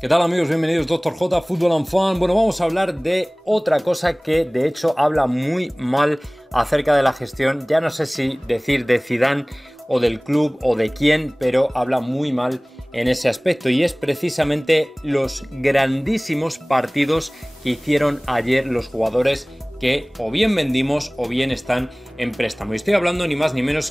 ¿Qué tal amigos? Bienvenidos Dr. J, Fútbol and Fun. Bueno, vamos a hablar de otra cosa que de hecho habla muy mal acerca de la gestión. Ya no sé si decir de Zidane o del club o de quién, pero habla muy mal en ese aspecto y es precisamente los grandísimos partidos que hicieron ayer los jugadores que o bien vendimos o bien están en préstamo. Y estoy hablando ni más ni menos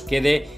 que de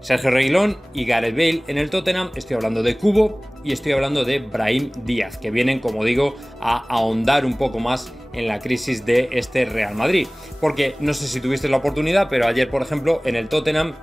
Sergio Reguilón y Gareth Bale en el Tottenham, estoy hablando de Cubo y estoy hablando de Brahim Díaz, que vienen, como digo, a ahondar un poco más en la crisis de este Real Madrid. Porque no sé si tuviste la oportunidad, pero ayer, por ejemplo, en el Tottenham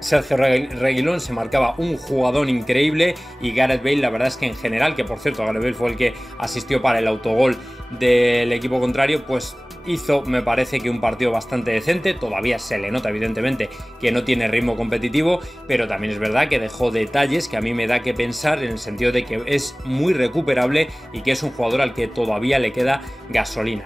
Sergio Reguilón se marcaba un jugador increíble y Gareth Bale, la verdad es que en general, que por cierto Gareth Bale fue el que asistió para el autogol del equipo contrario, pues hizo, me parece que un partido bastante decente, todavía se le nota evidentemente que no tiene ritmo competitivo, pero también es verdad que dejó detalles que a mí me da que pensar en el sentido de que es muy recuperable y que es un jugador al que todavía le queda gasolina.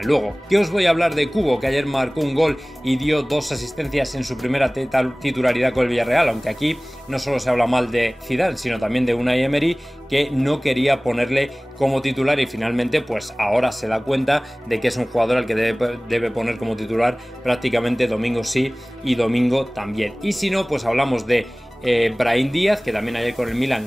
Luego, ¿qué os voy a hablar de Cubo, que ayer marcó un gol y dio dos asistencias en su primera titularidad con el Villarreal, aunque aquí no solo se habla mal de Zidane, sino también de Unai Emery, que no quería ponerle como titular y finalmente pues ahora se da cuenta de que es un jugador al que debe, debe poner como titular prácticamente domingo sí y domingo también. Y si no, pues hablamos de eh, Brian Díaz, que también ayer con el Milan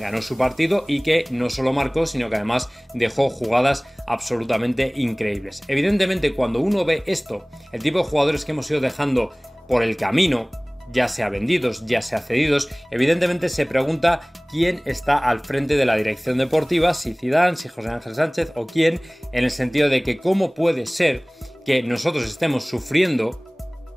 ganó su partido y que no solo marcó, sino que además dejó jugadas absolutamente increíbles. Evidentemente, cuando uno ve esto, el tipo de jugadores que hemos ido dejando por el camino, ya sea vendidos, ya sea cedidos, evidentemente se pregunta quién está al frente de la dirección deportiva, si Zidane, si José Ángel Sánchez o quién, en el sentido de que cómo puede ser que nosotros estemos sufriendo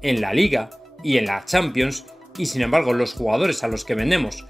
en la liga y en la Champions y sin embargo los jugadores a los que vendemos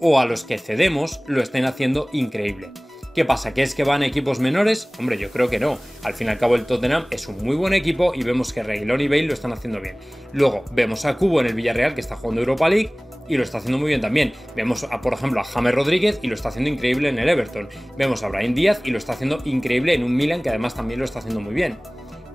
o a los que cedemos lo estén haciendo increíble. ¿Qué pasa? ¿Que es que van equipos menores? Hombre, yo creo que no. Al fin y al cabo el Tottenham es un muy buen equipo y vemos que Reguilón y Bale lo están haciendo bien. Luego vemos a Cubo en el Villarreal que está jugando Europa League y lo está haciendo muy bien también. Vemos, a, por ejemplo, a James Rodríguez y lo está haciendo increíble en el Everton. Vemos a Brian Díaz y lo está haciendo increíble en un Milan que además también lo está haciendo muy bien.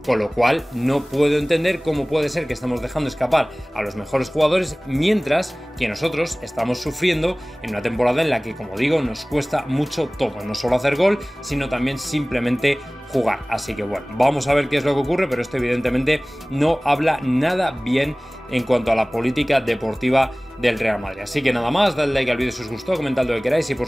Con lo cual no puedo entender cómo puede ser que estamos dejando escapar a los mejores jugadores mientras que nosotros estamos sufriendo en una temporada en la que, como digo, nos cuesta mucho todo. No solo hacer gol, sino también simplemente jugar. Así que bueno, vamos a ver qué es lo que ocurre, pero esto evidentemente no habla nada bien en cuanto a la política deportiva del Real Madrid. Así que nada más, dadle like al vídeo si os gustó, comentad lo que queráis y por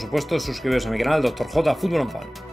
supuesto suscribiros a mi canal Dr. J Fútbol Fan.